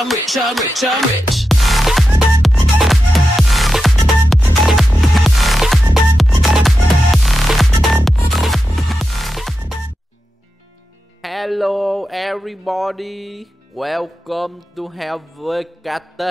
I'm rich, I'm rich, I'm rich. Hello everybody, welcome to HVKT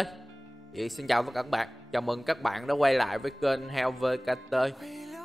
Vậy xin chào tất cả các bạn, chào mừng các bạn đã quay lại với kênh HVKT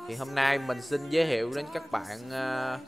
Thì hôm nay mình xin giới thiệu đến các bạn uh,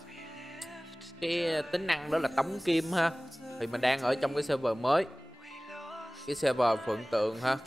cái tính năng đó là tống kim ha. Thì mình đang ở trong cái server mới. Cái server Phượng Tượng ha.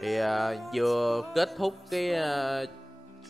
Thì uh, vừa kết thúc cái uh,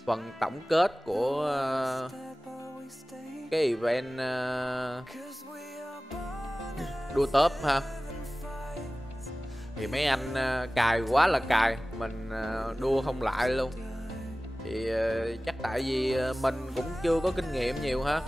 phần tổng kết của uh, cái event uh, đua top ha. Thì mấy anh uh, cài quá là cài mình uh, đua không lại luôn. Thì uh, chắc tại vì uh, mình cũng chưa có kinh nghiệm nhiều ha.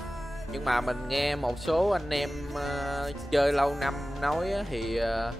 Nhưng mà mình nghe một số anh em uh, chơi lâu năm nói thì uh,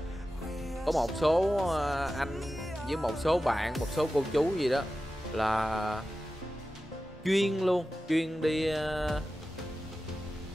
có một số ờ, anh với một số bạn, một số cô chú gì đó là chuyên luôn, chuyên đi ờ,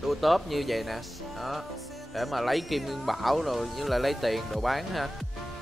đua tớp như vậy nè. Đó, để mà lấy kim nguyên bảo rồi như là lấy tiền đồ bán ha.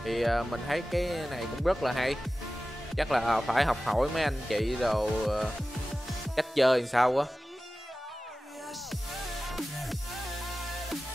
Thì ờ, mình thấy cái này cũng rất là hay. Chắc là phải học hỏi mấy anh chị đồ cách chơi làm sao á.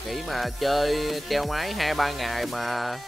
Nghĩ mà chơi treo máy hai ba ngày mà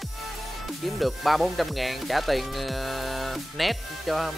kiếm được ba bốn trăm ngàn trả tiền uh, net cho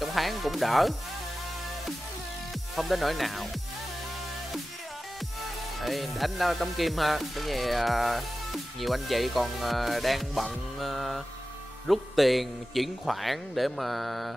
trong tháng cũng đỡ. Không đến nỗi nào. Đấy, đánh đó tấm kim ha. Cái gì uh, nhiều anh chị còn uh, đang bận uh, rút tiền chuyển khoản để mà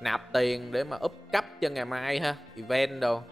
nạp tiền để mà úp cấp cho ngày mai ha event đồ.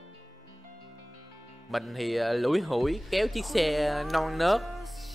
Mình thì lủi hủi kéo chiếc xe non nớt.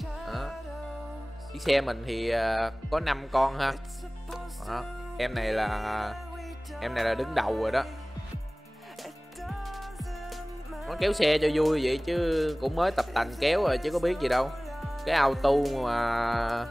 Đó chiếc xe mình thì à, có 5 con ha. Đó. em này là, em này là đứng đầu rồi đó. Nó kéo xe cho vui vậy chứ cũng mới tập tành kéo rồi chứ có biết gì đâu. Cái auto mà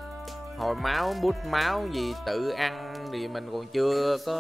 hồi máu, bút máu gì tự ăn thì mình còn chưa có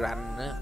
rành nữa.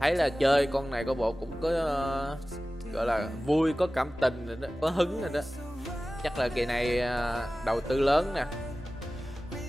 Thấy là chơi con này có bộ cũng có gọi là vui có cảm tình rồi đó có hứng rồi đó. Chắc là kỳ này à, đầu tư lớn nè.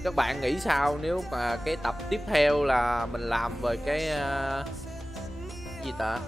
Các bạn nghĩ sao nếu mà cái tập tiếp theo là mình làm về cái uh, gì ta?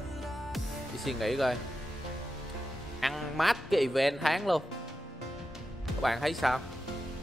Đi suy nghĩ coi. Ăn mát cái event tháng luôn. Các bạn thấy sao?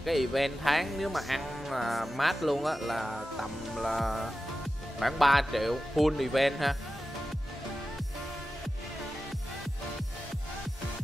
Cái event tháng nếu mà ăn à, mát luôn á là tầm là khoảng 3 triệu full event ha.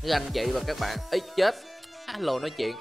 Các anh chị và các bạn ấy chết. Alo nói chuyện.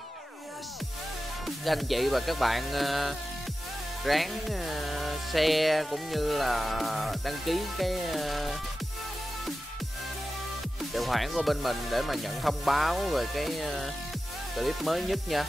Các anh chị và các bạn uh, ráng uh, xe cũng như là đăng ký cái ờ, uh, tài khoản của bên mình để mà nhận thông báo về cái uh, clip mới nhất nha.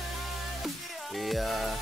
Thì uh,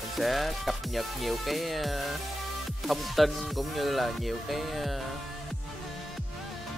mình sẽ cập nhật nhiều cái uh, thông tin cũng như là nhiều cái uh,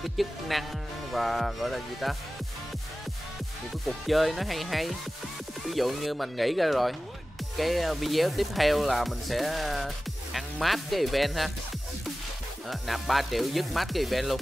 cái chức năng và gọi là gì ta? Những cái cuộc chơi nó hay hay. Ví dụ như mình nghĩ ra rồi cái ờ, video tiếp theo là mình sẽ ờ, ăn mát cái event ha. Đó, nạp 3 triệu dứt mát cái event luôn.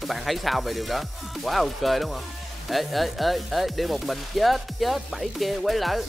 Các bạn thấy sao về điều đó? Quá ok đúng không? Ê ê ê ê đi một mình chết chết bảy kia quay lại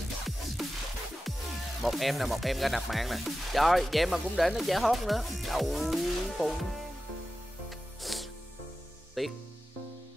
một em nè một em ra nạp mạng nè. Trời vậy mà cũng để nó trẻ hót nữa. Đầu phun tiếc.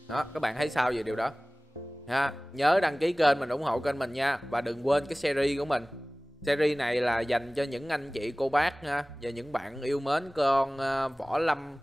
Đó các bạn thấy sao về điều đó? Ha nhớ đăng ký kênh mình ủng hộ kênh mình nha và đừng quên cái series của mình. Series này là dành cho những anh chị cô bác ha và những bạn yêu mến con uh, võ lâm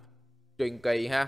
truyền kỳ ha.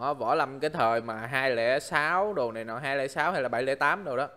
Đó, võ lâm cái thời mà 206 đồ này nọ 206 hay là 708 đồ đó.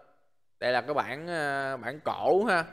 Đây là cái bản uh, bản cổ ha.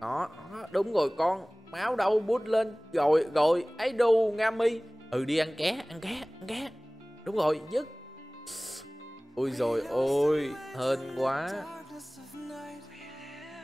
Đó, đó đúng rồi con máu đâu bút lên rồi rồi ấy đu nga mi ừ đi ăn ké ăn ké ăn ké. Đúng rồi nhất. ôi rồi ôi hên quá.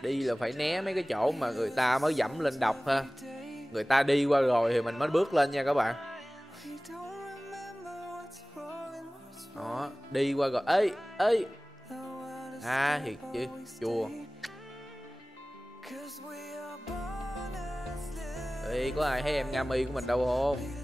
Đi là phải né mấy cái chỗ mà người ta mới dẫm lên đọc ha. Người ta đi qua rồi thì mình mới bước lên nha các bạn. Đó đi qua rồi. Ê ê. À thiệt chứ chùa. Ê, có ai thấy em Nga mi của mình đâu không?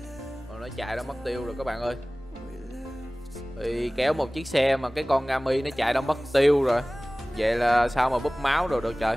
Nó chạy ra mất tiêu rồi các bạn ơi. Thì kéo một chiếc xe mà cái con Gami nó chạy đâu mất tiêu rồi. Vậy là sao mà búp máu rồi đâu trời.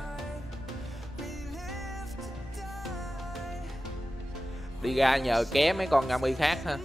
Đi ra nhờ ké mấy con Gami khác ha.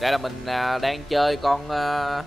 Đây là mình à, đang chơi con à,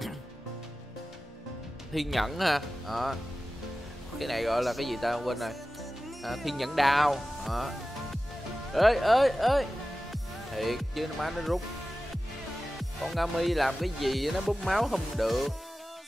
thiên nhẫn ha. Đó. cái này gọi là cái gì ta? Quên rồi. À, thiên nhẫn đao. Đó. ơi ơi ơi thiệt chứ nó má nó rút. Con Gami làm cái gì nó bút máu không được.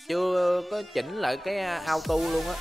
Chưa có chỉnh lại cái à, auto luôn á.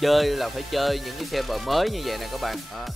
Chơi là phải chơi những cái server mới như vậy nè các bạn. À,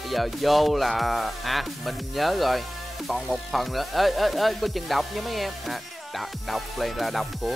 bây giờ vô là à mình nhớ rồi. Còn một phần nữa. Ơi ơi ơi có chừng đọc nha mấy em. À đọc, đọc liền là đọc của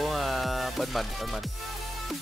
uh, bên mình bên mình.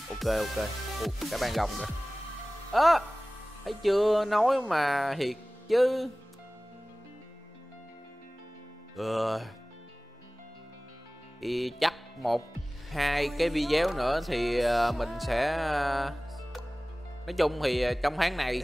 Ok ok. Ủa, cả ban gồng rồi ơ à, thấy chưa nói mà thiệt chứ ừ. thì chắc một hai cái video nữa thì ờ, mình sẽ ờ, nói chung thì ờ, trong tháng này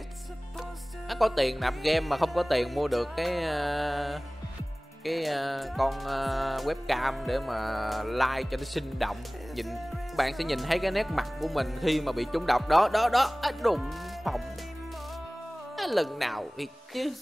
nó có tiền nạp game mà không có tiền mua được cái cái uh, con uh, webcam để mà like cho nó sinh động nhìn các bạn sẽ nhìn thấy cái nét mặt của mình khi mà bị trúng độc. Đó đó đó. À, đụng phòng. À, lần nào thì chứ.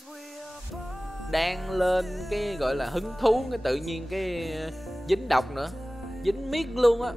Đang lên cái gọi là hứng thú cái tự nhiên cái ờ, dính độc nữa. Dính miết luôn á.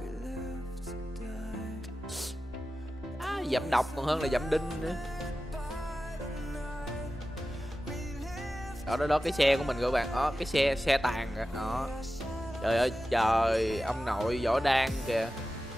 À, dặm độc còn hơn là dặm đinh nữa. Đó đó đó. Cái xe của mình các bạn. Đó cái xe xe tàn kìa. Đó. Trời ơi trời. Ông nội võ đan kìa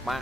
mà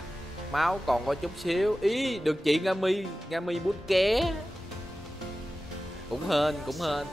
máu còn có chút xíu. Ý được chị Gami Gami bút ké. Cũng hên cũng hên.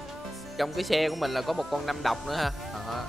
Trong cái xe của mình là có một con năm độc nữa ha. À.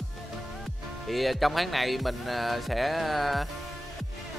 thì trong tháng này mình à, sẽ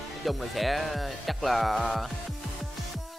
nói chung là sẽ chắc là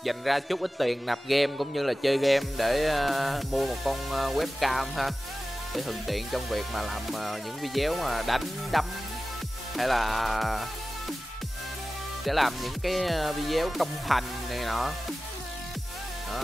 dành ra chút ít tiền nạp game cũng như là chơi game để uh, mua một con uh, webcam ha. Để thuận tiện trong việc mà làm uh, những video mà đánh đấm hay là sẽ làm những cái ờ, video công thành này nọ. Đó.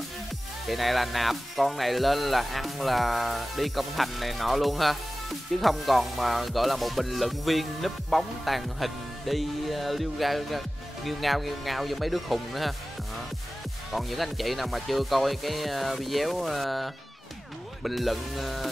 Kỳ này là nạp con này lên là ăn là đi công thành này nọ luôn ha. Chứ không còn mà gọi là một bình luận viên núp bóng tàn hình đi uh, liêu ra nghiêu ngao nghiêu ngao cho mấy đứa khùng nữa ha. Đó. còn những anh chị nào mà chưa coi cái uh, video uh, bình luận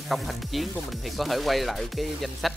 công hành chiến của mình thì có thể quay lại cái danh sách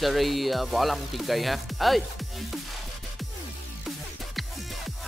series võ lâm truyền kỳ ha. Ơi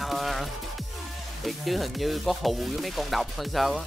Ờ. à, Thiệt chứ hình như có hù với mấy con độc hay sao á.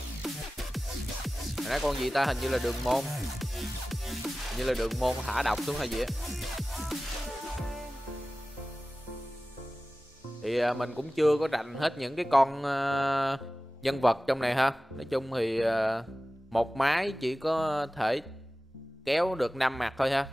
Nãy con gì ta? Hình như là đường môn. Hình như là đường môn thả độc xuống hay gì á. Thì à, mình cũng chưa có rành hết những cái con uh, nhân vật trong này ha. Nói chung thì uh, một máy chỉ có thể kéo được 5 mặt thôi ha.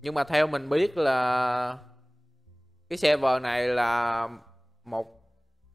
Nhưng mà theo mình biết là cái server này là một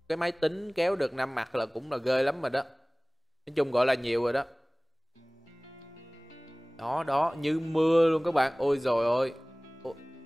cái máy tính kéo được năm mặt là cũng là ghê lắm rồi đó. Nói chung gọi là nhiều rồi đó. Đó đó như mưa luôn các bạn. Ôi rồi ôi.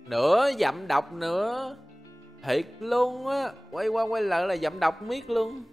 Nữa dặm độc nữa. Thiệt luôn á. Quay qua quay lại là dặm độc miết luôn.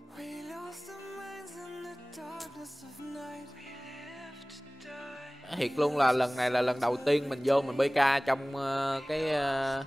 Thiệt luôn là lần này là lần đầu tiên mình vô mình bk trong uh, cái uh,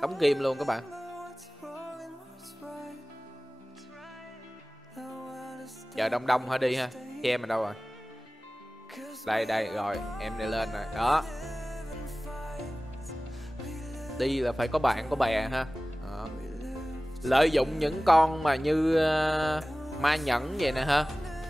tấm kim luôn các bạn giờ đông đông hả đi ha. Em mình đâu rồi? Đây đây rồi em đi lên rồi. Đó. Đi là phải có bạn có bè ha. Đó. lợi dụng những con mà như uh, ma nhẫn vậy nè ha.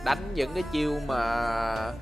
Đánh những cái chiêu mà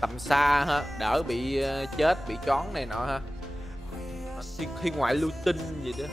tầm xa ha. Đỡ bị uh, chết bị chón này nọ ha. Khi thiên ngoại lưu tinh gì đó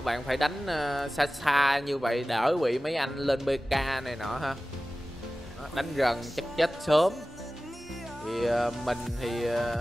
các bạn phải đánh uh, xa xa như vậy đỡ bị mấy anh lên bk này nọ ha. Đó, đánh rần chắc chết sớm. Thì uh, mình thì uh,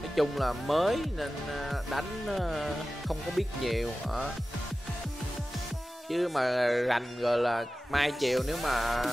nói chung là mới nên uh, đánh uh, không có biết nhiều hả chứ mà rành rồi là mai chiều nếu mà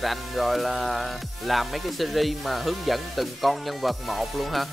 rành rồi là làm mấy cái series mà hướng dẫn từng con nhân vật một luôn ha.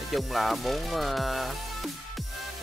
Nói chung là muốn uh,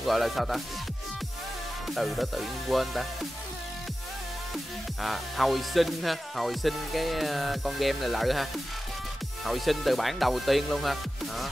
gọi là sao ta? Từ đó tự nhiên quên ta. À, hồi sinh ha hồi sinh cái à, con game này lại ha. Hồi sinh từ bản đầu tiên luôn ha. Đó.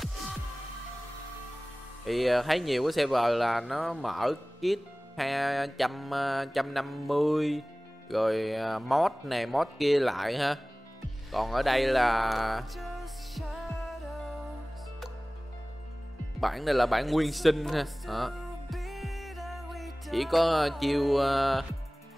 Thì à, thấy nhiều cái server là nó mở kit hai trăm à, trăm năm mươi rồi mod này mod kia lại ha. Còn ở đây là bản này là bản nguyên sinh ha. Đó. chỉ có ờ, chiêu uh,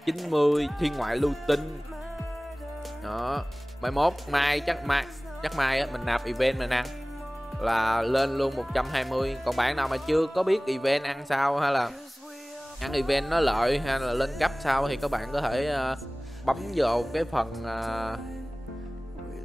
90 thiên ngoại lưu tinh. Đó. Mai mốt mai chắc mai chắc mai á, mình nạp event mình ăn là lên luôn 120 còn bạn nào mà chưa có biết event ăn sao hay là ăn event nó lợi hay là lên cấp sao thì các bạn có thể uh, bấm vào cái phần uh,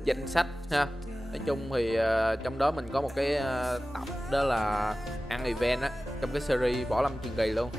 danh sách ha nói chung thì uh, trong đó mình có một cái uh, tập đó là ăn event á trong cái series bỏ lâm truyền kỳ luôn.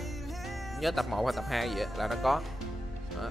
Nhớ tập 1 và tập 2 vậy là nó có. Đó.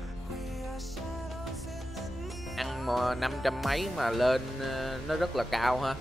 ăn năm trăm mấy mà lên uh, nó rất là cao ha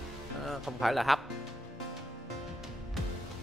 nó không phải là thấp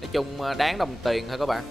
nói chung uh, đáng đồng tiền thôi các bạn.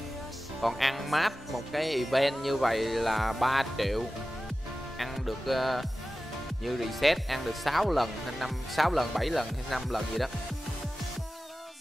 Còn ăn map một cái event như vậy là 3 triệu. Ăn được uh, như reset ăn được 6 lần hay 5 6 lần 7 lần hay 5 lần gì đó.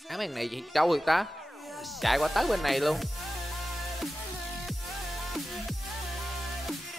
Cái thằng này chị trâu thì ta? Chạy qua tới bên này luôn.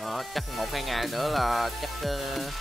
Đó, chắc một hai ngày nữa là chắc uh,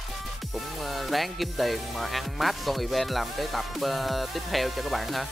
cũng uh, ráng kiếm tiền mà ăn mát con event làm cái tập uh, tiếp theo cho các bạn ha.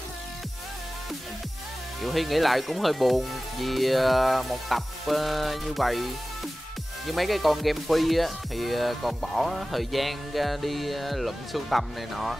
Diệu Hy nghĩ lại cũng hơi buồn vì uh, một tập uh, như vậy như mấy cái con game free á thì ờ, còn bỏ thời gian ra đi ờ, lụm sưu tầm này nọ.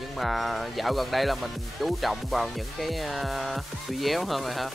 Nhưng mà dạo gần đây là mình chú trọng vào những cái ờ, video hơn rồi ha.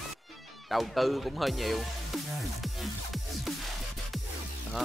Đầu tư cũng hơi nhiều. Đó.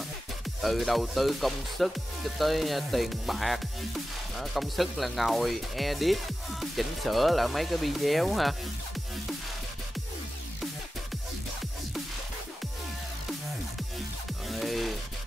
từ đầu tư công sức cho tới tiền bạc. Đó, công sức là ngồi edit chỉnh sửa lại mấy cái video ha.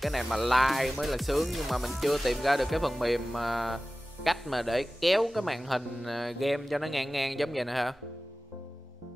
Cái này mà like mới là sướng, nhưng mà mình chưa tìm ra được cái phần mềm mà cách mà để kéo cái màn hình à, game cho nó ngang ngang giống vậy nè ha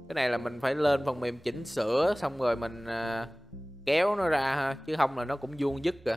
cái này là mình phải lên phần mềm chỉnh sửa, xong rồi mình à, kéo nó ra ha, chứ không là nó cũng vuông dứt kìa.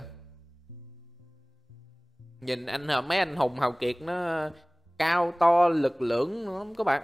Nhìn anh mấy anh hùng hào kiệt nó cao to, lực lưỡng lắm các bạn.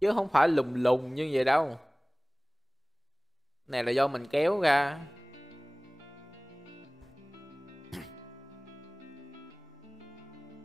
Chứ không phải lùng lùng như vậy đâu. Này là do mình kéo ra.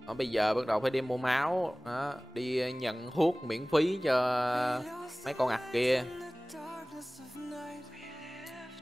Ở bây giờ bắt đầu phải đi mua máu. Đó, đi nhận thuốc miễn phí cho mấy con ạc kia.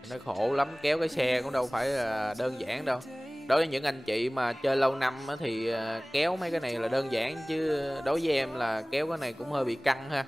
Nó khổ lắm kéo cái xe cũng đâu phải là đơn giản đâu. Đối với những anh chị mà chơi lâu năm thì ờ, kéo mấy cái này là đơn giản chứ đối với em là kéo cái này cũng hơi bị căng ha.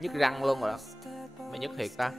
Nhức răng luôn rồi đó. Mày nhức thiệt ta.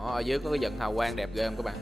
Đó, ở dưới có cái dần hào quang đẹp ghê không các bạn?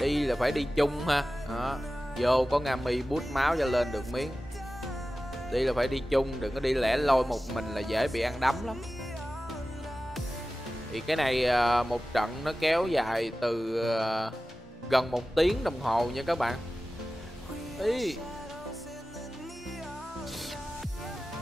Đi là phải đi chung ha. Đó. Vô có nga mi bút máu cho lên được miếng. Đi là phải đi chung đừng có đi lẻ loi một mình là dễ bị ăn đấm lắm. Thì cái này ờ, một trận nó kéo dài từ ờ, gần một tiếng đồng hồ nha các bạn. Ý.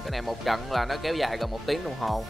cái này một trận là nó kéo dài gần một tiếng đồng hồ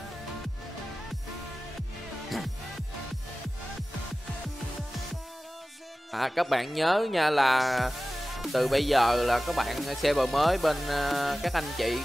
à các bạn nhớ nha là từ bây giờ là các bạn server mới bên uh, các anh chị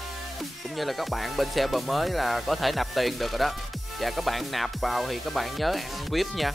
cũng như là các bạn bên server mới là có thể nạp tiền được rồi đó. Và các bạn nạp vào thì các bạn nhớ ăn vip nha.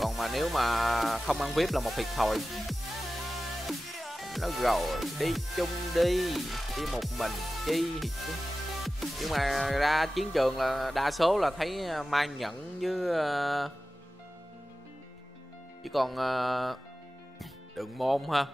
Còn mà nếu mà không ăn vip là một thiệt thòi. Nó rồi đi chung đi đi một mình chi nhưng mà ra chiến trường là đa số là thấy ờ, mai nhẫn với ờ, uh, chỉ còn uh, đường môn ha.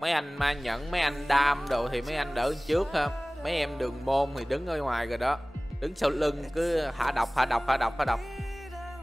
Mấy anh ma nhẫn mấy anh đam đồ thì mấy anh đỡ trước ha. Mấy em đường môn thì đứng ở ngoài rồi đó. Đứng sau lưng cứ hạ độc hạ độc hạ độc hạ độc.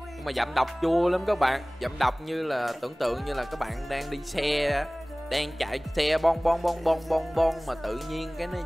Nhưng mà giảm độc chua lắm các bạn. Giảm độc như là tưởng tượng như là các bạn đang đi xe đang chạy xe bon bon bon bon bon bon mà tự nhiên cái nó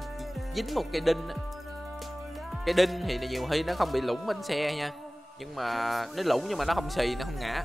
dính một cái đinh cái đinh thì nhiều khi nó không bị lủng bánh xe nha nhưng mà nó lủng nhưng mà nó không xì nó không ngã.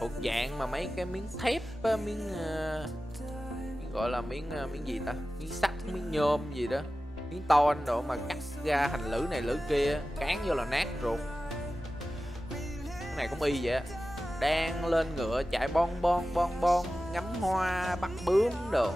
Thuộc dạng mà mấy cái miếng thép miếng uh, gọi là miếng uh, miếng gì ta? Miếng sắt miếng nhôm gì đó. Miếng ton đồ mà cắt ra thành lưỡi này lưỡi kia cán vô là nát ruột. Cái này cũng y vậy đang lên ngựa chạy bon bon bon bon ngắm hoa bắt bướm đồ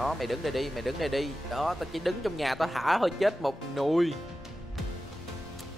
đó mày đứng đây đi mày đứng đây đi. Đó tao chỉ đứng trong nhà tao thả hơi chết một nùi.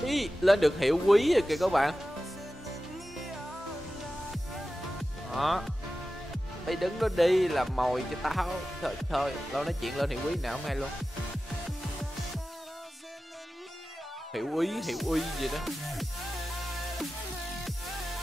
Ý, lên được hiệu quý rồi kìa các bạn. Đó. Mày đứng đó đi làm mồi cho tao. Trời trời lâu nói chuyện lên hiệu quý nào không hay luôn. Hiệu ý hiệu uy gì đó.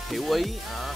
Hiệu ý à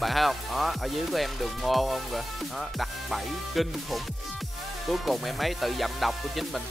bạn thấy không? Đó ở dưới của em đường ngô không kìa? Đó đặt bảy kinh khủng. Cuối cùng em ấy tự dậm độc của chính mình.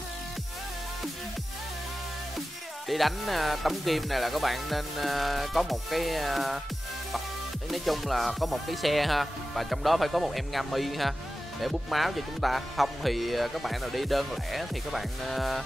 Đi đánh à, uh, tấm kim này là các bạn nên uh, có một cái uh, nói chung là có một cái xe ha và trong đó phải có một em ngami ha để bút máu cho chúng ta. Không thì các bạn nào đi đơn lẻ thì các bạn uh,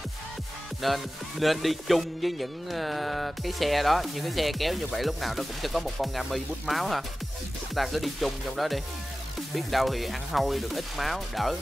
nên nên đi chung với những uh, cái xe đó. Những cái xe kéo như vậy lúc nào nó cũng sẽ có một con ngami bút máu ha. Chúng ta cứ đi chung trong đó đi. Biết đâu thì ăn hôi được ít máu đỡ.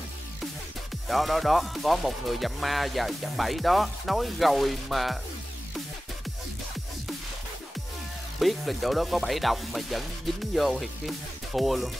Đó đó đó. Có một người dặm ma và dặm bảy đó nói rồi mà biết là chỗ đó có bảy đồng mà vẫn dính vô thì cái thua luôn.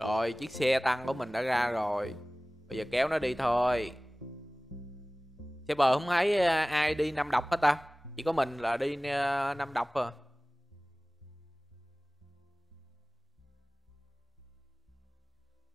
Rồi, chiếc xe tăng của mình đã ra rồi. Bây giờ kéo nó đi thôi. Xe bờ không thấy ờ, ai đi năm độc hết ta? Chỉ có mình là đi năm độc à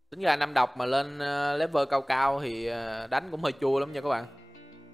Tính ra năm độc mà lên ờ, level cao cao thì ờ, đánh cũng hơi chua lắm nha các bạn.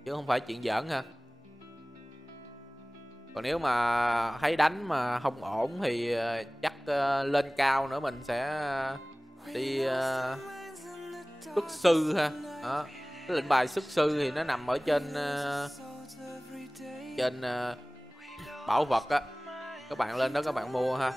Chứ không phải chuyện giỡn ha. Còn nếu mà thấy đánh mà không ổn thì chắc lên cao nữa mình sẽ đi uh, xuất sư ha. Đó. cái lệnh bài xuất sư thì nó nằm ở trên uh, trên uh, bảo vật á. Các bạn lên đó các bạn mua ha.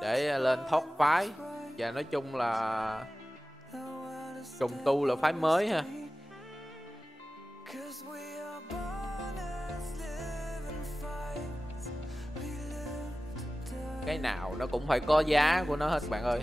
Để lên thoát phái và nói chung là trùng tu là phái mới ha. Cái nào nó cũng phải có giá của nó hết bạn ơi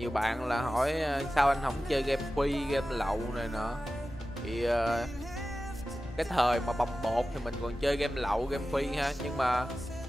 nhiều bạn là hỏi ờ, sao anh không chơi game phi game lậu này nọ. Thì uh, cái thời mà bồng bột thì mình còn chơi game lậu game phi ha. Nhưng mà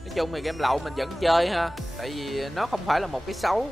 nói chung thì game lậu mình vẫn chơi ha. Tại vì nó không phải là một cái xấu.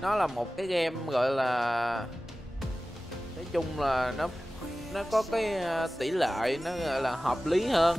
Nó là một cái game gọi là nói chung là nó nó có cái ờ, tỷ lệ nó gọi là hợp lý hơn.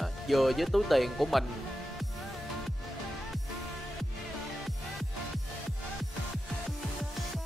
Đó, vừa với túi tiền của mình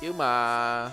chứ mà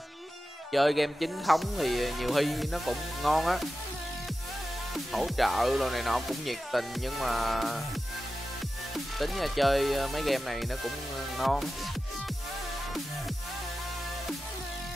chơi game chính thống thì nhiều khi nó cũng ngon á. Hỗ trợ đồ này nọ cũng nhiệt tình nhưng mà tính là chơi ờ, mấy game này nó cũng ờ, ngon.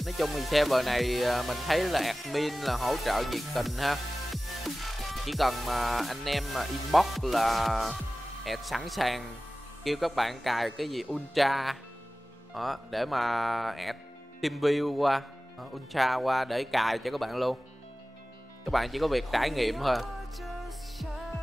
Nói chung thì server này ờ, mình thấy là admin là hỗ trợ nhiệt tình ha. Chỉ cần mà anh em mà inbox là ad sẵn sàng kêu các bạn cài cái gì ultra đó, để mà ad TeamView qua đó, ultra qua để cài cho các bạn luôn. Các bạn chỉ có việc trải nghiệm thôi.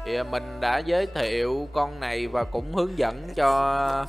Thì ờ, mình đã giới thiệu con này và cũng hướng dẫn cho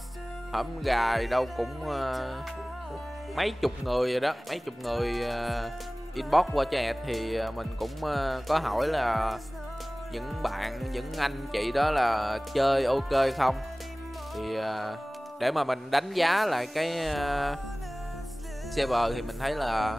hổm gài đâu cũng uh, mấy chục người rồi đó mấy chục người uh, inbox qua cho thì mình cũng uh, có hỏi là những bạn những anh chị đó là chơi ok không? Thì uh, để mà mình đánh giá lại cái uh, server thì mình thấy là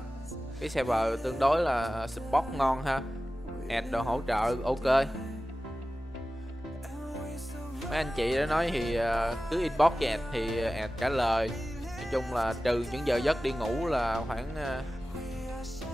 cái server tương đối là support ngon ha. Ad đồ hỗ trợ ok. Mấy anh chị đã nói thì à, cứ inbox cho ad thì ad trả lời. Nói chung là trừ những giờ giấc đi ngủ là khoảng à,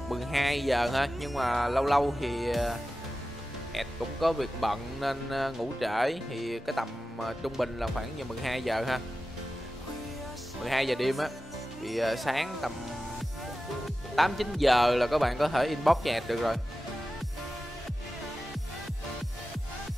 12 giờ ha nhưng mà lâu lâu thì à, uh, ad cũng có việc bận nên ngủ trễ. Thì cái tầm trung bình là khoảng như 12 giờ ha. 12 giờ đêm á thì uh, sáng tầm 8 9 giờ là các bạn có thể inbox nhạc được rồi.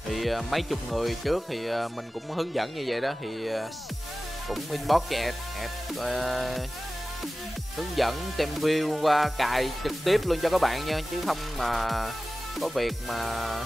Thì uh, mấy chục người trước thì uh, mình cũng hướng dẫn như vậy đó thì uh, cũng inbox nhạc uh, hướng dẫn tem view qua cài trực tiếp luôn cho các bạn nha chứ không mà có việc mà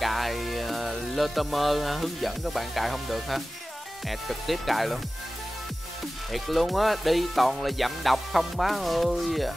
cài uh, Lutimer hướng dẫn các bạn cài không được ha. Ad trực tiếp cài luôn thiệt luôn á, đi toàn là dặm độc không má ơi.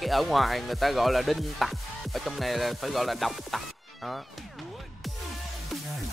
Cái ở ngoài người ta gọi là đinh tặc ở trong này là phải gọi là độc tặc đó.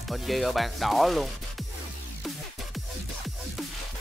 Bên kia các bạn đỏ luôn.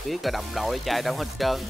Biết là đồng đội chạy đâu hết trơn.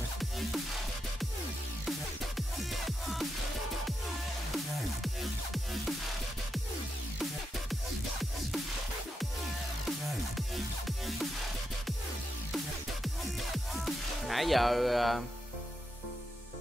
Nãy giờ ờ,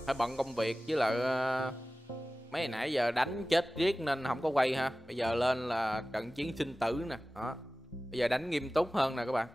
phải bận công việc với lại ờ, mấy nãy giờ đánh chết riết nên không có quay ha. Bây giờ lên là trận chiến sinh tử nè. Đó. Bây giờ đánh nghiêm túc hơn nè các bạn.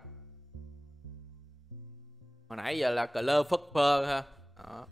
Hồi nãy giờ là cờ lơ phất phơ ha. Đó.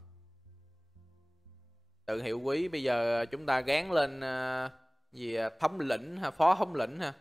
tự hiệu quý bây giờ chúng ta gán lên ờ, gì à, thống lĩnh ha, phó thống lĩnh ha.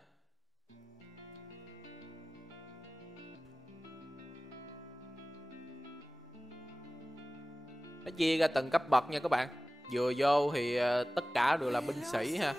Chia ra từng cấp bậc nha các bạn. Vừa vô thì ờ, tất cả đều là binh sĩ ha.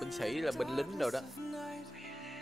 Binh sĩ là binh lính rồi đó.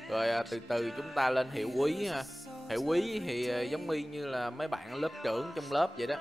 Rồi ờ, từ từ chúng ta lên hiệu quý ha. Hiệu quý thì ờ, giống giống như là mấy bạn lớp trưởng trong lớp vậy đó.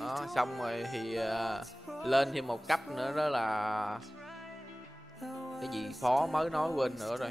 Đó xong rồi thì uh, lên thêm một cấp nữa đó là cái gì? Phó mới nói quên nữa rồi.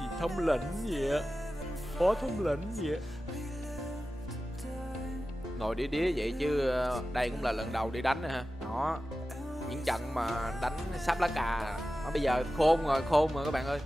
Gì thống lĩnh gì phó thống lĩnh gì ngồi đĩa đĩa vậy chứ ờ, đây cũng là lần đầu đi đánh ha đó. Những trận mà đánh sắp lá cà nó bây giờ khôn rồi khôn rồi các bạn ơi.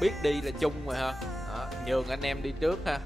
Biết đi là chung rồi ha đó, nhường anh em đi trước ha.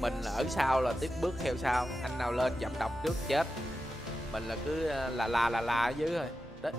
Mình là ở sau là tiếp bước theo sau. Anh nào lên dậm độc trước chết. Mình là cứ ờ, là là là là ở dưới thôi. Đấy.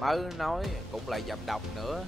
Mới nói cũng lại dậm độc nữa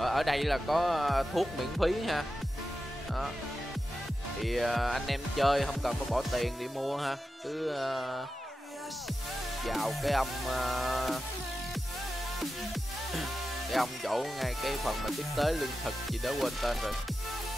ở, ở đây là có ờ, thuốc miễn phí ha. Đó. thì uh, anh em chơi không cần phải bỏ tiền đi mua ha. Cứ uh, vào cái ông uh, cái ông chỗ ngay cái phần mà tiếp tế lương thực gì đó quên tên rồi.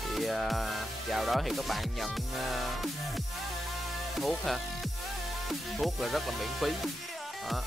Thì uh, vào đó thì các bạn nhận uh, thuốc ha. Thuốc là rất là miễn phí. Đó.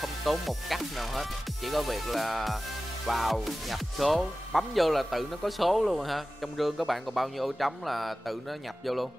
không tốn một cách nào hết. Chỉ có việc là vào nhập số. Bấm vô là tự nó có số luôn ha. Trong rương các bạn còn bao nhiêu ô trống là tự nó nhập vô luôn.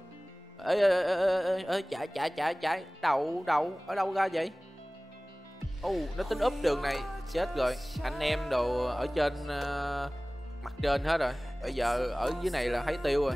Ê ê ê ê ê chạy chạy chạy chạy. Đậu đậu ở đâu ra vậy? Ô oh, nó tính úp đường này. Chết rồi. Anh em đồ ở trên uh, mặt trên hết rồi. Bây giờ ở dưới này là thấy tiêu rồi.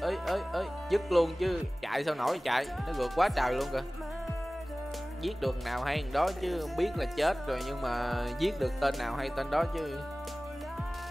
Ơi ơi ơi dứt luôn chứ. Chạy sao nổi chạy. Nó vượt quá trời luôn kìa giết được nào hay đó chứ biết là chết rồi nhưng mà giết được tên nào hay tên đó chứ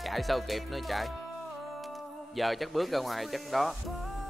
chạy sao kịp nữa chạy. Giờ chắc bước ra ngoài chắc đó,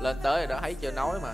lên tới rồi đó, thấy chưa nói mà.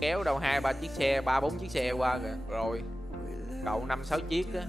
Kéo đâu hai, ba chiếc xe, ba, bốn chiếc xe qua kìa. Rồi, cậu năm, sáu chiếc đó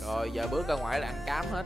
rồi, giờ bước ra ngoài là ăn cám hết.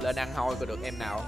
Lên ăn hôi có được em nào?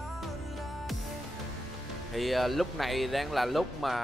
Thì uh, lúc này đang là lúc mà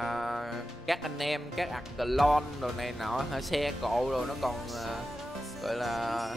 các anh em các ạc lon rồi này nọ xe cộ rồi nó còn uh, gọi là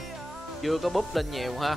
chưa có búp lên nhiều ha.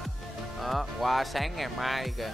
Đó, qua sáng ngày mai kìa.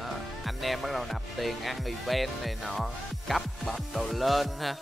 Đó, anh em bắt đầu nạp tiền ăn event này nọ cấp bật đồ lên ha.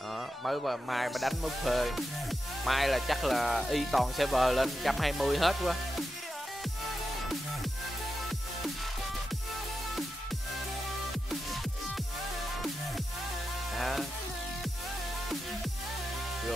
Đó, mới mà mai mà đánh mới phê. Mai là chắc là y toàn server lên 120 hết quá.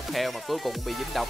Được theo mà cuối cùng bị dính độc.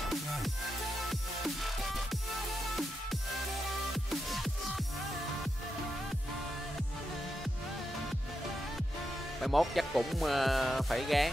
Mai mốt chắc cũng uh, phải gán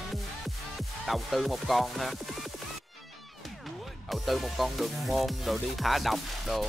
đầu tư một con ha. Đầu tư một con đường môn đồ đi thả độc đồ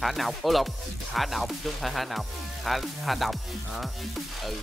thả nọc ố lục thả độc chứ không phải thả nọc thả thả độc. Đó ừ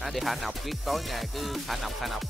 à, đi thả nọc viết tối ngày cứ thả nọc thả nọc.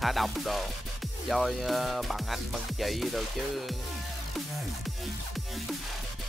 Thả độc đồ. Do uh, ờ, bằng anh bằng chị rồi chứ.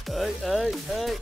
Ơi ơi ơi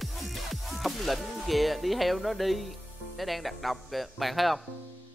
thống lĩnh kìa đi theo nó đi. Nó đang đặt độc kìa. Bạn thấy không?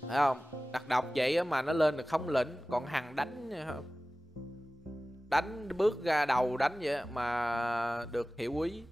Thấy không? Đặt độc vậy mà nó lên được không lĩnh. Còn hằng đánh đánh bước ra đầu đánh vậy mà được hiệu quý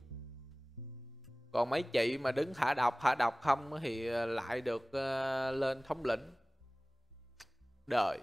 còn mấy chị mà đứng thả độc thả độc không thì ờ, lại được uh, lên thống lĩnh. Đời.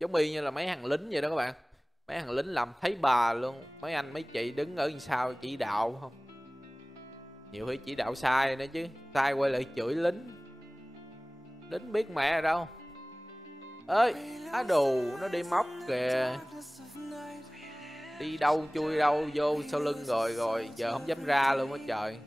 Giống y như là mấy thằng lính vậy đó các bạn. Mấy thằng lính làm thấy bà luôn. Mấy anh mấy chị đứng ở sau chỉ đạo không? Nhiều khi chỉ đạo sai nữa chứ. Sai quay lại chửi lính. Lính biết mẹ đâu. Ơi á đồ nó đi móc kìa. Đi đâu chui đâu vô sau lưng rồi rồi giờ không dám ra luôn á trời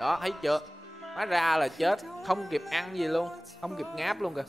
đó thấy chưa? Nó ra là chết không kịp ăn gì luôn không kịp ngáp luôn kìa.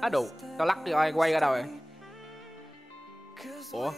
Á đủ, tao lắc đi coi quay ra đâu rồi ủa?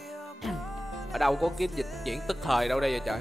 Ở đâu có cái dịch chuyển tức thời đâu đây vậy trời?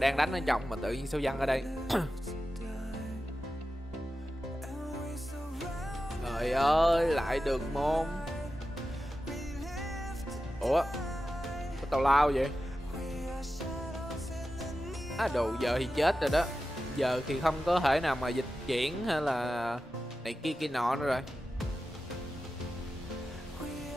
Đang đánh ở chồng mà tự nhiên sao văng ở đây? Trời ơi lại đường môn. Ủa? Có tàu lao vậy? Á, đồ, giờ thì chết rồi đó. Giờ thì không có thể nào mà dịch chuyển hay là này kia kia nọ nữa rồi.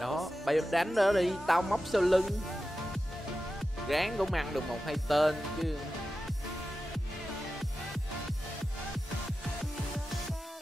Đó, bay đánh đó đi, tao móc sau lưng. Ráng cũng ăn được một hai tên chứ.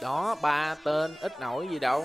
Đó, ba tên, ít nổi gì đâu.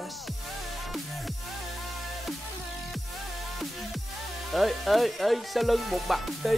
Ơi ơi ơi sau lưng một bạn đi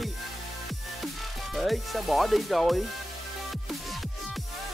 ê, sao bỏ đi rồi?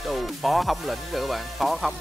Đồ khó không lĩnh rồi các bạn khó không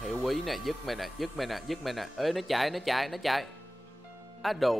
hiệu quý nè, dứt mày nè, dứt mày nè, dứt mày nè. Ê, nó chạy nó chạy nó chạy. Á, đồ.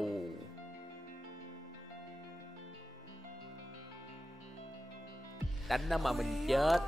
Đánh nó mà mình chết.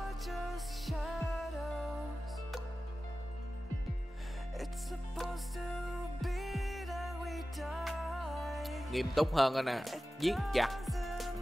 Nghiêm túc hơn rồi nè à. giết chặt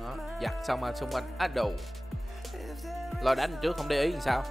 đó giặt xong mà xung quanh á đồ. Lo đánh trước không để ý làm sao?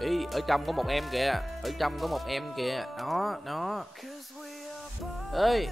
Ý ở trong có một em kìa. Ở trong có một em kìa. Đó đó. Ơi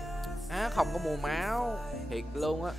á không có mùa máu. Thiệt luôn á.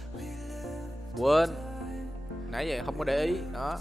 Quên. Nãy giờ không có để ý. Đó.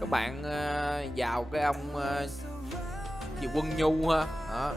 Các bạn uh, vào cái ông uh, gì quân nhu ha? Đó.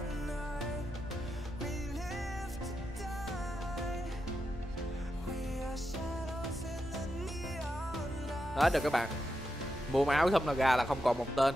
Hết rồi các bạn. Mua máu xong là ra là không còn một tên.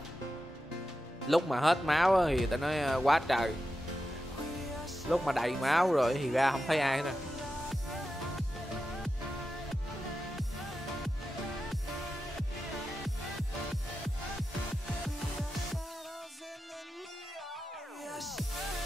Lúc mà hết máu thì ta nói ờ, quá trời. Lúc mà đầy máu rồi thì ra không thấy ai nữa.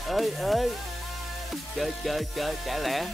Ơi ơi chơi chơi chơi chả lẽ.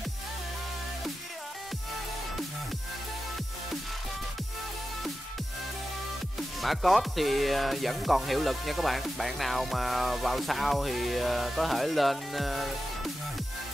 Mã code thì ờ, vẫn còn hiệu lực nha các bạn. Bạn nào mà vào sau thì ờ, có thể lên ờ,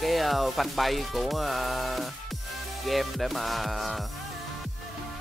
cái fanpage của game để mà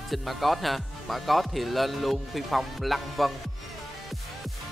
xin mã code ha. Mã code thì lên luôn phi phong lăng vân.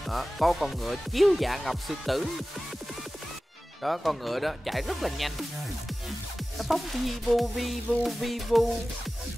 Đó, có con ngựa chiếu dạ ngọc sư tử đó con ngựa đó chạy rất là nhanh. Nó phóng vi vu vi vu vi vu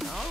đó.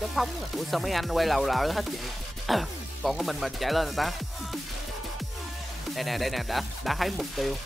Cái phóng ủa sao mấy anh quay lầu lợ hết vậy? Còn có mình mình chạy lên người ta. Đây nè đây nè đã đã thấy mục tiêu.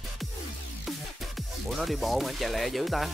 Ủa nó đi bộ mà chạy lẹ dữ ta.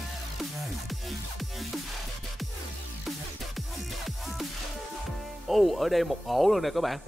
Ô oh, ở đây một ổ luôn nè các bạn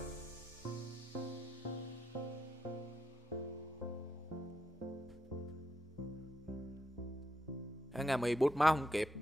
ngày mì bút má không kịp.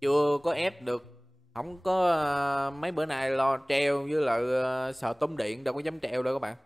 Chưa có ép được. Không có uh, mấy bữa nay lo treo với lại uh, sợ tốn điện đâu có dám treo đâu các bạn.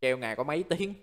Treo ngày có mấy tiếng.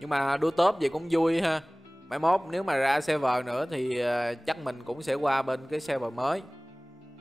Nhưng mà đua top gì cũng vui ha. Mai mốt nếu mà ra server nữa thì uh, chắc mình cũng sẽ qua bên cái server mới.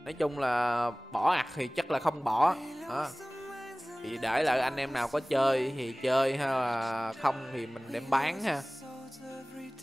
Nói chung là bỏ ạc thì chắc là không bỏ. Đó thì để lại anh em nào có chơi thì chơi ha, à, không thì mình đem bán ha.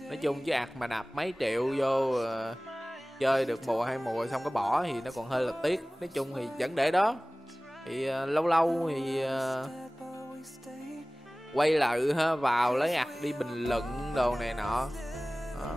Nói chung chứ ạc mà nạp mấy triệu vô uh, chơi được mùa hai mùa xong có bỏ thì nó còn hơi là tiếc. Nói chung thì vẫn để đó. Thì uh, lâu lâu thì uh, quay lại ha vào lấy ạc đi bình luận đồ này nọ. Đó.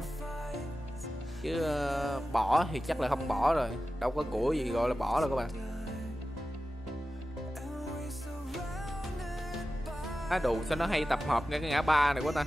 chứ uh, bỏ thì chắc là không bỏ rồi. Đâu có của gì gọi là bỏ đâu các bạn. Á đủ sao nó hay tập hợp ngay cái ngã ba này quá ta?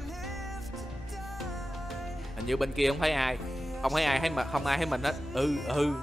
Hình như bên kia không thấy ai. Không thấy ai thấy mà, không ai thấy mình hết. Ừ ừ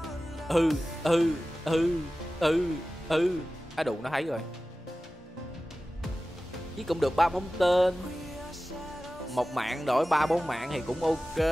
ừ ừ ừ ừ ừ. Á đủ nó thấy rồi. Chứ cũng được ba bốn tên. Một mạng đổi ba bốn mạng thì cũng ok.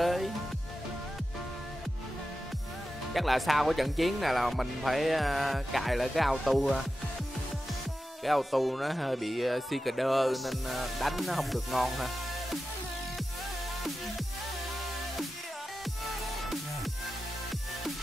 Chắc là sau cái trận chiến này là mình phải à, cài lại cái auto à, cái auto nó hơi bị ờ, si cà đơ nên ờ, đánh nó không được ngon ha.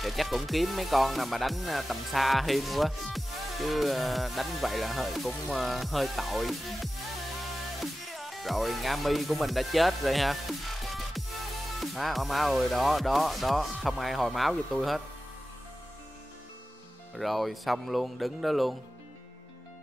Thì chắc cũng kiếm mấy con nào mà đánh ờ, tầm xa thêm quá. Chứ đánh vậy là hơi, cũng hơi tội. Rồi nga mi của mình đã chết rồi ha. Má máu máu ơi, đó đó đó. Không ai hồi máu cho tôi hết. Rồi, xong luôn, đứng đó luôn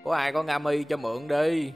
có ai có nga mi cho mượn đi?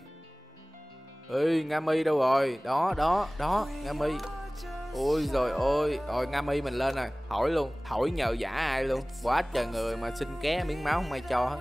Ê, nga mi đâu rồi? Đó đó đó, nga mi. Ôi rồi ôi rồi nga mi mình lên rồi. Hỏi luôn hỏi nhờ giả ai luôn. Quá trời người mà xin ké miếng máu không ai cho hết.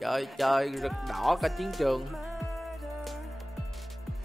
Trời trời, rực đỏ cả chiến trường.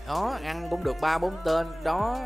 Đó, ăn cũng được ba bốn tên. Đó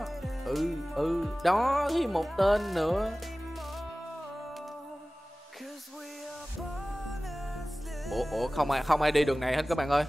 ừ ừ đó, thêm một tên nữa. Ủa ủa, không ai không ai đi đường này hết các bạn ơi.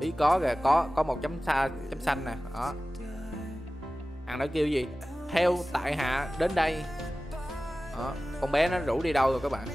Ý có kìa, có có một chấm xa chấm xanh nè, đó. Ăn nó kêu gì? Theo tại hạ đến đây. Đó, con bé nó rủ đi đâu rồi các bạn?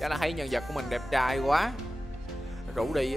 Chắc là thấy nhân vật của mình đẹp trai quá. Rủ đi.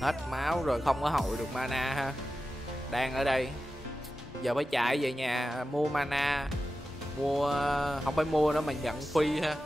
Hết máu rồi không có hội được mana ha. Đang ở đây. Giờ phải chạy về nhà, mua mana. Mua, không phải mua nữa mà nhận phi ha.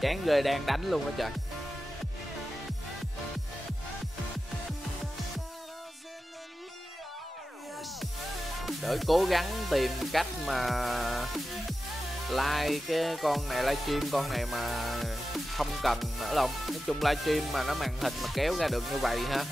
Chán ghê đang đánh luôn á trời. Để cố gắng tìm cách mà like cái con này livestream con này mà không cần ở lòng. Nói chung livestream mà nó màn hình mà kéo ra được như vậy ha.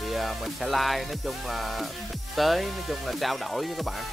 Thì à, mình sẽ like, nói chung là tới, nói chung là trao đổi với các bạn.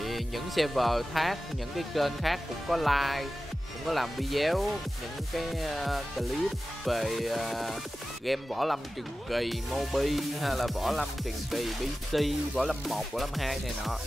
Thì những server khác những cái kênh khác cũng có like cũng có làm video những cái uh, clip về uh, game võ lâm truyền kỳ mobi hay là võ lâm truyền kỳ bc võ lâm 1 võ lâm 2 này nọ.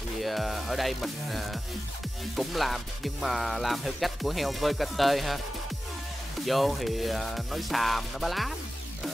Thì uh, ở đây mình uh, cũng làm nhưng mà làm theo cách của heo vkt ha. Vô thì uh, nói xàm nó bá lát uh,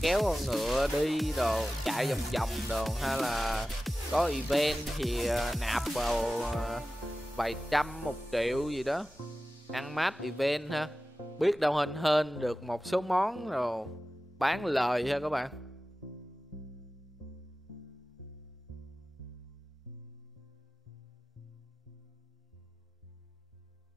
kéo con ngựa đi đồ chạy vòng vòng đồ hay là có event thì ờ, nạp vào ờ, vài trăm, một triệu gì đó. Ăn mát event ha. Biết đâu hên hên được một số món rồi bán lời ha các bạn.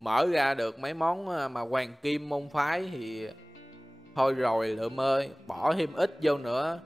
Mở ra được mấy món ờ, mà hoàng kim môn phái thì thôi rồi lượm ơi bỏ thêm ít vô nữa.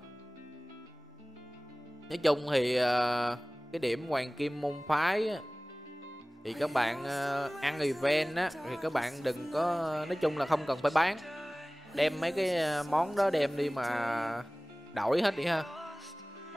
Nói chung thì uh, cái điểm hoàng kim môn phái thì các bạn uh, ăn event á thì các bạn đừng có nói chung là không cần phải bán. Đem mấy cái à, món đó đem đi mà đổi hết đi ha.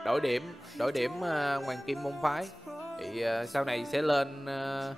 Đổi điểm đổi điểm uh, hoàng kim môn phái. Thì uh, sau này sẽ lên uh,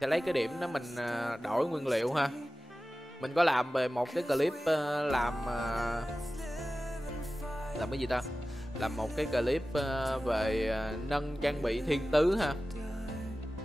sẽ lấy cái điểm đó mình uh, đổi nguyên liệu ha mình có làm về một cái clip ờ, làm ờ, làm cái gì ta? Làm một cái clip ờ, về nâng trang bị thiên tứ ha.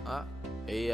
Đó, thì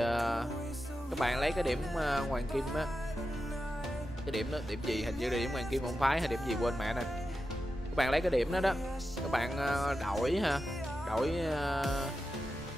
các bạn lấy cái điểm hoàng kim á. Cái điểm đó, điểm gì, hình như là điểm hoàng kim không phái hay điểm gì quên mẹ nè. Các bạn lấy cái điểm đó đó, các bạn đổi ha, đổi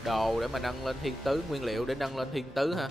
đồ để mà nâng lên thiên tứ, nguyên liệu để nâng lên thiên tứ ha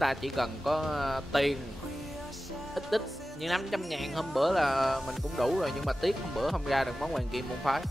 ta chỉ cần có ờ, tiền ít ít như 500 ngàn hôm bữa là mình cũng đủ rồi nhưng mà tiếc hôm bữa không ra được món hoàng kim môn phái.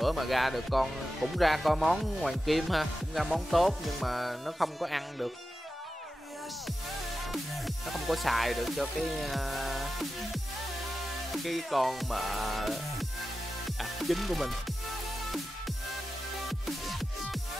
Bữa mà ra được con cũng ra coi món hoàng kim ha cũng ra món tốt nhưng mà nó không có ăn được. Nó không có xài được cho cái uh, cái con mà à, chính của mình.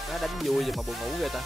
Nó đánh vui rồi mà buồn ngủ rồi ta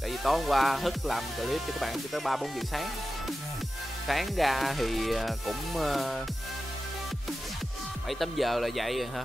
tại vì tối hôm qua hức làm clip cho các bạn cho tới ba, bốn giờ sáng. Sáng ra thì ờ, cũng ờ, bảy, tám giờ là dậy rồi ha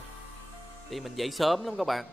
thì mình dậy sớm lắm các bạn.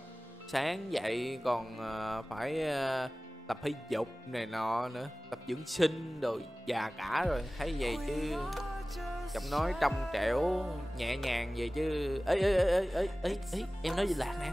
Sáng dậy còn ờ, phải tập thể dục này nọ nữa, tập dưỡng sinh rồi già cả rồi, thấy vậy chứ giọng nói trong trẻo, nhẹ nhàng vậy chứ. Ấy ấy ấy ấy ấy ấy em nói gì lạc nè?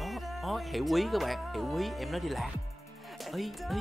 Đó ó hiểu quý các bạn, hiểu quý em nói đi lạc ý ý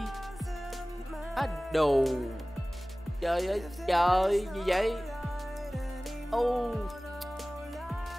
á đồ. Trời ơi trời gì vậy? Ô.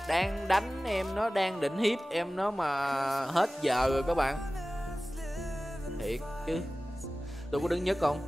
Đang đánh em nó đang định hiếp em nó mà hết giờ rồi các bạn. Thiệt chứ. Tôi có đứng nhất không?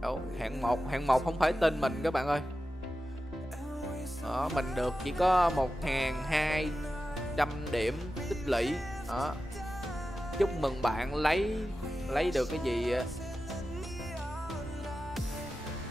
Đâu hạng một hạng một không phải tên mình các bạn ơi. Đó, mình được chỉ có một ngàn hai trăm điểm tích lũy. Đó chúc mừng bạn lấy lấy được cái gì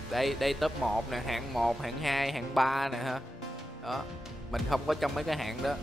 đây đây top 1 nè, hạng 1 hạng 2 hạng 3 nè ha. Đó, mình không có trong mấy cái hạng đó.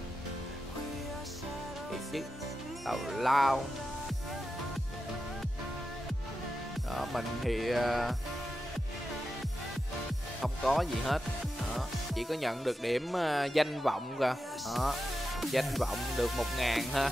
Thiệt chứ tàu lao. Đó, mình thì ờ, không có gì hết. Đó, chỉ có nhận được điểm ờ, danh vọng kìa. Đó, danh vọng được một ngàn ha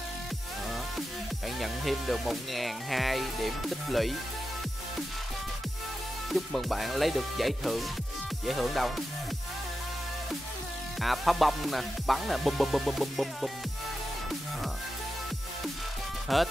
bạn nhận thêm được một ngàn hai điểm tích lũy. Chúc mừng bạn lấy được giải thưởng. Giải thưởng đâu? À phá bom nè, bắn nè bum bum bum bum bum bum bum ờ. hết.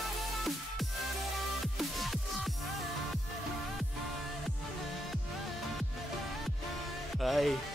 Ê.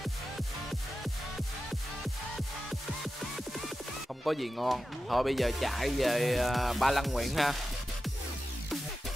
có gì ngon. Thôi bây giờ chạy về uh, ba lăng nguyện ha.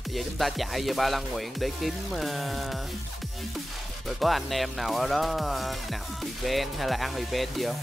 Bây giờ chúng ta chạy về ba lăng nguyện để kiếm uh, rồi có anh em nào ở đó nạp event hay là ăn event gì không?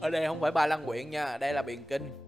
Ở đây không phải ba lăng quyện nha đây là biển kinh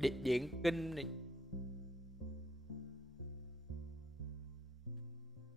điện, điện kinh này.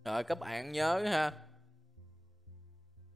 rồi các bạn nhớ ha.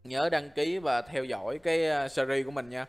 Nhớ đăng ký và theo dõi cái à, series của mình nha.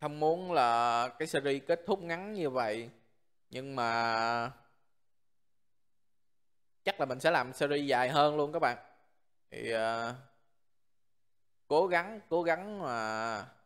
Không muốn là cái series kết thúc ngắn như vậy nhưng mà chắc là mình sẽ làm series dài hơn luôn các bạn. Thì uh, cố gắng cố gắng mà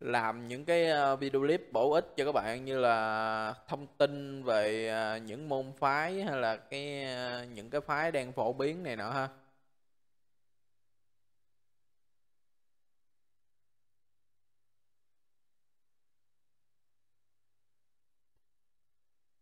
làm những cái ờ, video clip bổ ích cho các bạn như là thông tin về ờ, những môn phái hay là cái ờ, những cái phái đang phổ biến này nọ ha.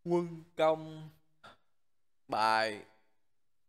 Quân công, bài,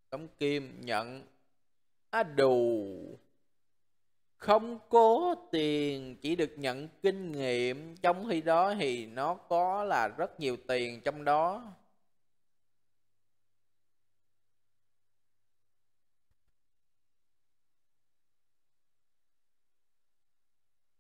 tấm kim, nhận, á đù không cố tiền chỉ được nhận kinh nghiệm. Trong khi đó thì nó có là rất nhiều tiền trong đó.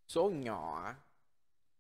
Số nhỏ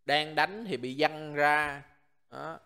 đang đánh thì bị văng ra. Đó.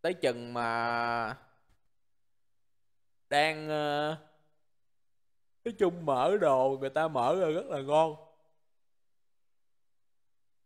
tới chừng mà đang uh, nói chung mở đồ người ta mở ra rất là ngon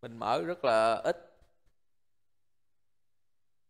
mình mở rất là ít.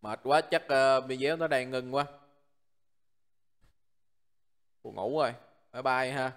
Mệt quá chắc ờ, uh, video nó đang ngừng quá. Buồn ngủ rồi. Bye bye ha.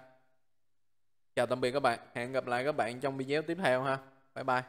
Chào tạm biệt các bạn. Hẹn gặp lại các bạn trong video tiếp theo ha. Bye bye.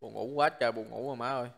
Buồn ngủ quá trời buồn ngủ mà má ơi.